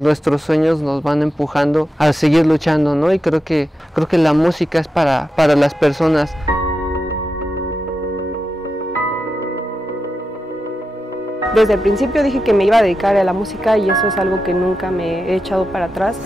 Nuestros sueños nos van empujando a seguir luchando, ¿no? Y creo que, creo que la música es para, para las personas. Desde el principio dije que me iba a dedicar a la música y eso es algo que nunca me he echado para atrás.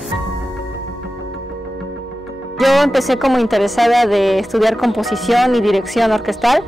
Yo empecé como interesada de estudiar composición y dirección orquestal.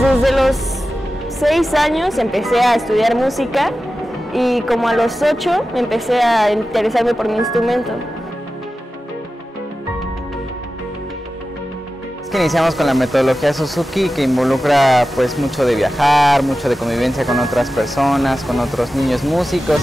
Desde los seis años empecé a estudiar música y como a los ocho empecé a interesarme por mi instrumento. Que iniciamos con la metodología Suzuki que involucra pues mucho de viajar, mucho de convivencia con otras personas, con otros niños músicos.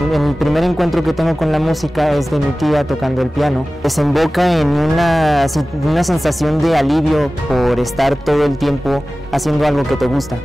El primer encuentro que tengo con la música es de mi tía tocando el piano. Desemboca en una, una sensación de alivio por estar todo el tiempo haciendo algo que te gusta.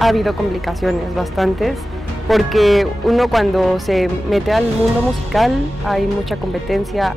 Ha habido complicaciones bastantes porque uno cuando se mete al mundo musical hay mucha competencia.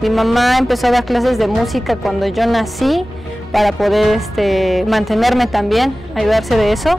Mi mamá empezó a dar clases de música cuando yo nací para poder este, mantenerme también, ayudarse de eso.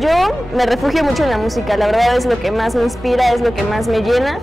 Yo me refugio mucho en la música, la verdad es lo que más me inspira, es lo que más me llena.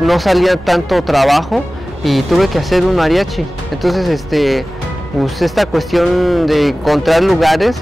No salía tanto trabajo y tuve que hacer un mariachi. Entonces, este, pues esta cuestión de encontrar lugares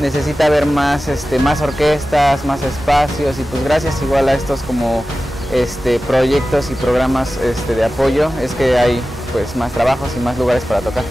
necesita haber más, este, más orquestas, más espacios y pues gracias igual a estos como este, proyectos y programas este, de apoyo es que hay pues más trabajos y más lugares para tocar.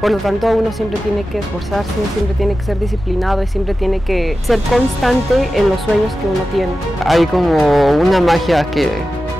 Por lo tanto, uno siempre tiene que esforzarse, siempre tiene que ser disciplinado y siempre tiene que ser constante en los sueños que uno tiene. Hay como una magia que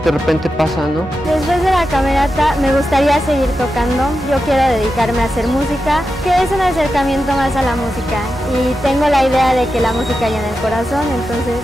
de repente pasa, ¿no? Después de la camerata me gustaría seguir tocando. Yo quiero dedicarme a hacer música, que es un acercamiento más a la música. Y tengo la idea de que la música llena el corazón, entonces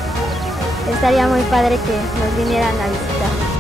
estaría muy padre que nos vinieran a visitar.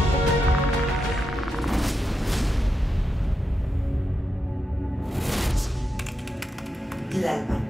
l'erba,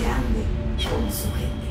grande come un